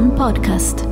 One Podcast.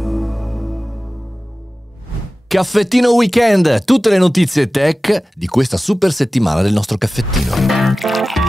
Caffettino Weekend, tutte le notizie tech di questa super settimana del nostro caffettino.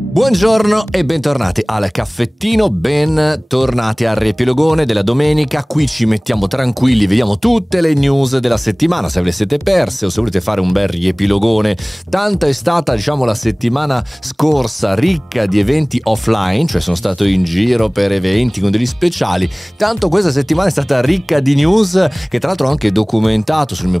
Buongiorno e bentornati al caffettino, bentornati al riepilogone della domenica, qui ci mettiamo tranquilli, vediamo tutte le news della settimana, se ve le siete perse o se volete fare un bel riepilogone, tanto è stata diciamo la settimana scorsa ricca di eventi offline, cioè sono stato in giro per eventi con degli speciali, tanto questa settimana è stata ricca di news che tra l'altro ho anche documentato sul mio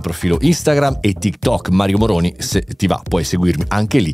profilo Instagram e TikTok, Mario Moroni, se ti va puoi seguirmi anche lì,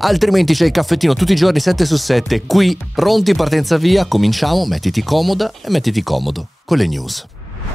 altrimenti c'è il caffettino tutti i giorni 7 su 7 qui, pronti partenza via, cominciamo, mettiti comoda e mettiti comodo con le news.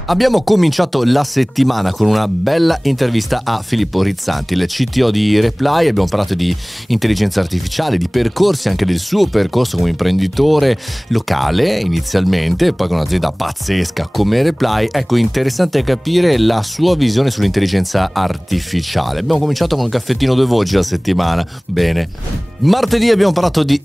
Abbiamo cominciato la settimana con una bella intervista a Filippo Rizzanti, il CTO di Reply. Abbiamo parlato di intelligenza artificiale, di percorsi, anche del suo percorso come imprenditore locale inizialmente, poi con un'azienda pazzesca come Reply. Ecco, interessante capire la sua visione sull'intelligenza artificiale. Abbiamo cominciato con un caffettino due voci la settimana. Bene. Martedì abbiamo parlato di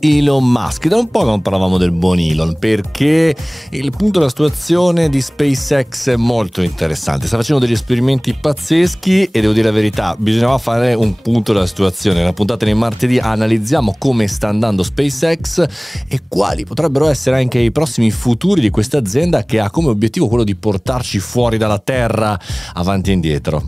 Elon Musk. Da un po' non parlavamo del buon Elon perché il punto della situazione di SpaceX molto interessante. Sta facendo degli esperimenti pazzeschi e devo dire la verità, bisognava fare un punto della situazione. Nella puntata di martedì analizziamo come sta andando SpaceX e quali potrebbero essere anche i prossimi futuri di questa azienda che ha come obiettivo quello di portarci fuori dalla Terra avanti e indietro.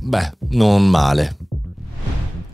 Beh, non male.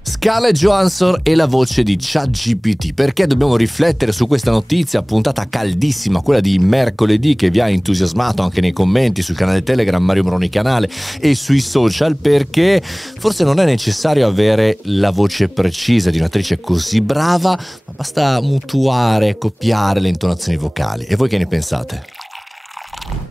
Scarlett Johansson e la voce di ChatGPT. Perché dobbiamo riflettere su questa notizia, puntata caldissima, quella di mercoledì che vi ha entusiasmato anche nei commenti sul canale Telegram Mario Moroni Canale e sui social? Perché forse non è necessario avere la voce precisa di un'attrice così brava, ma basta mutuare, copiare le intonazioni vocali. E voi che ne pensate?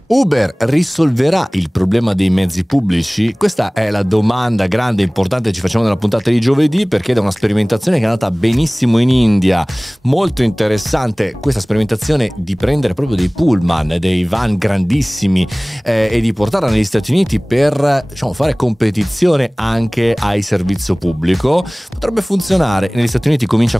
Uber risolverà il problema dei mezzi pubblici? Questa è la domanda grande e importante che ci facciamo nella puntata di giovedì perché da una sperimentazione che è andata benissimo in India, molto interessante questa sperimentazione di prendere proprio dei pullman, dei van grandissimi eh, e di portarla negli Stati Uniti per diciamo, fare competizione anche ai servizio pubblico. Potrebbe funzionare, negli Stati Uniti comincia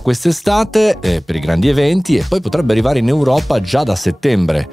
quest'estate eh, per i grandi eventi e poi potrebbe arrivare in Europa già da settembre.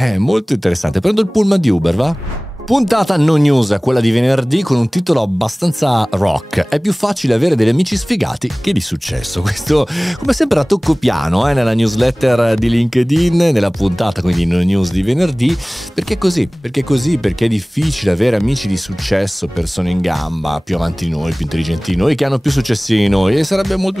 Eh, molto interessante. Prendo il pullman di Uber, va? Puntata non news, quella di venerdì con un titolo abbastanza rock. È più facile avere degli amici sfigati che di successo. Questo, come sempre, a tocco piano eh, nella newsletter di LinkedIn, nella puntata quindi non news di venerdì. Perché così? Perché così? Perché è difficile avere amici di successo, persone in gamba, più avanti di noi, più intelligenti di noi, che hanno più successi di noi. E sarebbe molto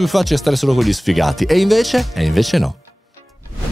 più facile stare solo con gli sfigati. E invece? E invece no.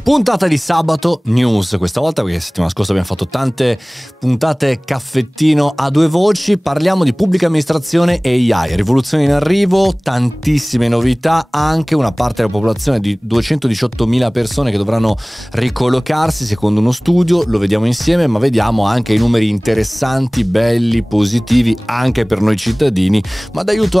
Puntata di sabato news, questa volta perché settimana scorsa abbiamo fatto tante puntate caffettino a due voci, parliamo di pubblica amministrazione e AI, rivoluzione in arrivo, tantissime novità, anche una parte della popolazione di 218.000 persone che dovranno ricollocarsi secondo uno studio, lo vediamo insieme, ma vediamo anche i numeri interessanti, belli, positivi anche per noi cittadini, ma d'aiuto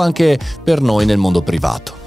anche per noi nel mondo privato.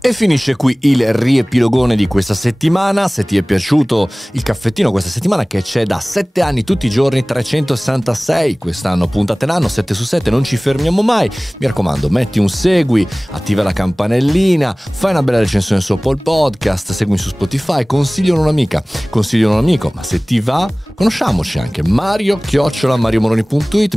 E finisce qui il riepilogone di questa settimana. Se ti è piaciuto il caffettino questa settimana, che c'è da 7 anni tutti i giorni, 366 quest'anno, puntate l'anno, 7 su 7, non ci fermiamo mai. Mi raccomando, metti un segui, attiva la campanellina, fai una bella recensione su Apple Podcast, segui su Spotify, consigliano un'amica, consigliano un amico, ma se ti va, conosciamoci anche. Mario, chiocciola, mariomoroni.it,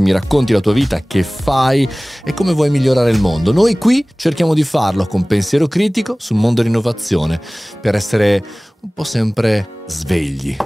mi racconti la tua vita, che fai e come vuoi migliorare il mondo. Noi qui cerchiamo di farlo con pensiero critico critico sul mondo dell'innovazione per essere un po' sempre svegli.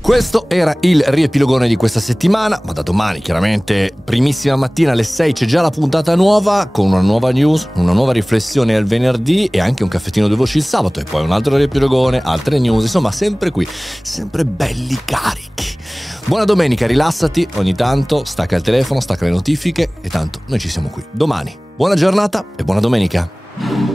Questo era il riepilogone di questa settimana, ma da domani chiaramente primissima mattina alle 6 c'è già la puntata nuova con una nuova news, una nuova riflessione al venerdì e anche un caffettino due voci il sabato e poi un altro riepilogone, altre news, insomma sempre qui, sempre belli carichi. Buona domenica, rilassati ogni tanto, stacca il telefono, stacca le notifiche e tanto noi ci siamo qui domani. Buona giornata e buona domenica. Thank you.